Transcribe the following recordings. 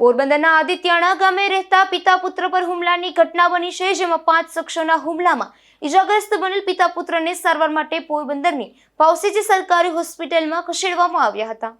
પોરબંદરના આદિત્યાણા ગામે રહેતા પિતા પુત્ર પર હુમલાની ઘટના બની છે, જેમાં પાંચ શખ્સોના હુમલામાં ઇજાગ્રસ્ત બનેલ પિતા પુત્રને સારવાર માટે પોરબંદરની પાવસેજી સરકારી હોસ્પિટલમાં ખસેડવામાં આવ્યા હતા.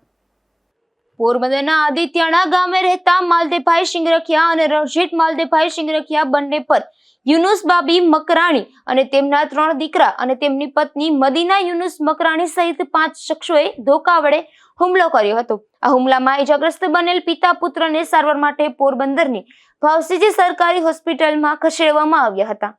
પોરબંદરના આદિત્યના ગામે રહેતા માલદેભાઈ સિંગરખિયા અને રણજીત માલદેભાઈ સિંગરખિયા બંને પર યુનુસ બાબી મકરાણી અને તેમના ત્રણ દીકરા અને તેમની પત્ની મદીના યુનુસ મકરાણી સહિત પાંચ શખ્સોએ ધોકા વડે હુમલો કર્યો હતો. આ હુમલામાં ઇજાગ્રસ્ત બનેલ પિતા પુત્રને સારવાર માટે પોરબંદરની ભાવસીજી સરકારી હોસ્પિટલમાં ખસેડવામાં આવ્યા હતા.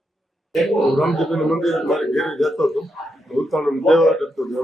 રામજીભાઈ મંદિર મારે ઘેરે જતો હતો. ઉત્તરાયણ દેવા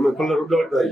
અમે કલર ઉડાડતા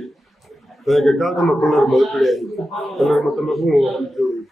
તો કે કા તમે કલરમાં ઉપડ્યા કલરમાં તમે શું જોયું?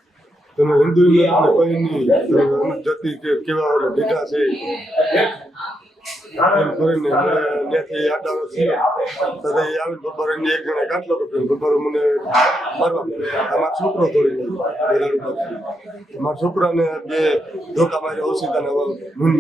તમે હિન્દુ ને કોઈ નહીં તમે અમુક જતી કે કેવા ઓલે દીધા છે? એમ કરીને ત્યાંથી આડાનો થયો તો એ આવીને બપોરે એક જણા કાટલો કર્યો બપોરે મને મારવા. અમારો છોકરો તોડી નાખ્યો મારા છોકરાને બે ધોકા મારી ઔષધ અને મૂન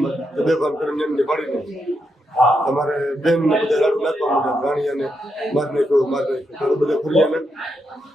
બે ભાન કરીને એમને પાડી નાખ્યો તમારે બેન ને બધા લાડુ નાખવા માંડ્યા ગાણિયાને માર નાખ્યો માર નાખ્યો. તો બધા ફરિયાને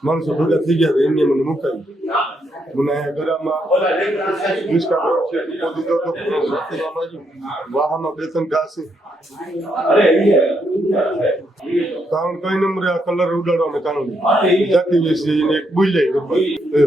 માણસો ભેગા થઈ ગયા એમને મને મુકાવી કઈ નંબરે આ કલર ઉડાડવાને કારણે જાતિ બોલ્યા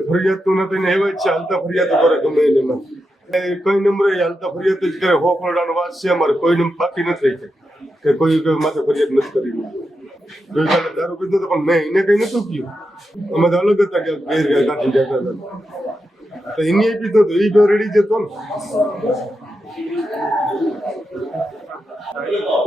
ફરિયાદ તો નથી ને એવા જ છે, હાલતા ફરિયાદ કરે ગમે એને કઈ નંબરે હાલતા ફરિયાદ જ કરે હો કરોડાનો વાત છે અમારે, કોઈ નંબર બાકી નથી રહી કે કોઈ માથે ફરિયાદ નથી કરી ગઈકાલે દારૂ પીધો તો પણ મેં એને કઈ નતું કીધું. અમે તો અલગ હતા કે ગેર ગયા કાઢી જતા તો એને પીધો તો એ બે રેડી જતો ને.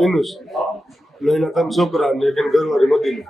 એનું જ. લઈને તમે છોકરા ને કે ઘરવાળી મદીને.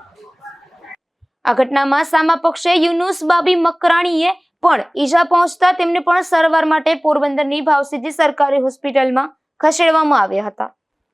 આ ઘટનામાં સામા પક્ષે યુનુસ બાબી મકરાણીએ પણ ઈજા પહોંચતા તેમને પણ સારવાર માટે પોરબંદરની ભાવસીજી સરકારી હોસ્પિટલમાં ખસેડવામાં આવ્યા હતા.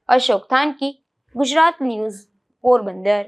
અશોક થાનકી, ગુજરાત ન્યૂઝ, પોરબંદર.